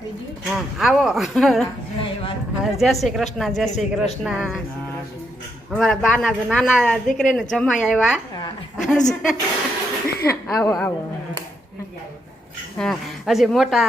હા, આવો. જય શ્રી કૃષ્ણ, જય શ્રી કૃષ્ણ. અમારા બાના નાના દીકરીને જમાઈ આવ્યા. આવો આવો. હા, હજી મોટા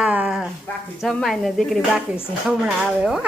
જમાઈ ને દીકરી બાકી છે. હમણાં આવે, હો.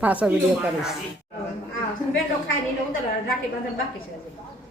પાછો વીડિયો કરીશ. રાખી બાકી છે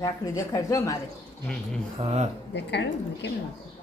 રાખડી દેખાડજો મારે. હા. દેખાડો કેમ ન?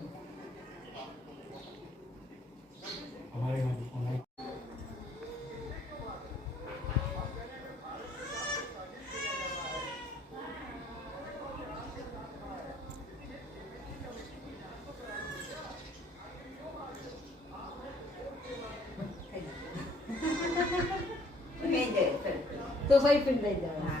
તો સહી પીને થઈ જાય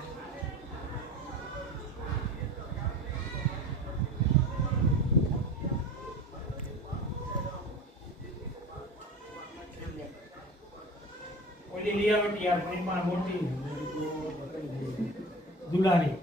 ઓલી લીયાવટી આ મોટી. દુલારી.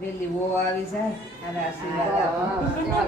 વેલી વો આવી જાય અને આશીર્વાદ આપો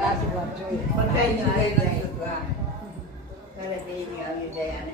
આશીર્વાદ જોઈએ આવી જાય. અને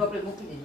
આપણે મૂકી.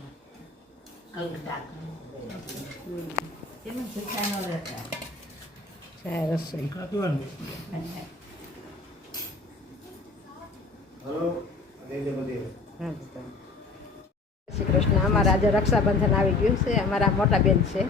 શ્રી કૃષ્ણ અમારા આજે રક્ષાબંધન આવી ગયું છે. અમારા મોટા બેન છે.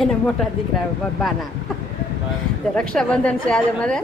એને મોટા દીકરા બાના તો રક્ષાબંધન છે આજે મારે.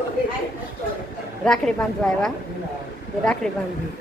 રાખડી બાંધવા આવ્યા. તે રાખડી બાંધવી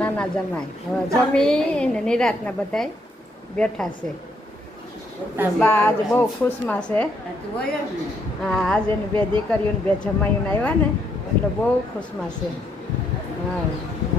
નાના જમાય જમી ને નિરાતના બધાય બેઠા છે. બા આજે બહુ ખુશમાં છે. હા, આજે બે દીકરીઓને બે જમાઈઓને આવ્યા ને, એટલે બહુ ખુશમાં છે. હા,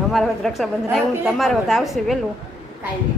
અમારા વખત રક્ષાબંધન આવ્યું તમારા વખત આવશે વહેલું કાંઈ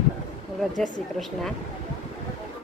જય શ્રી કૃષ્ણ.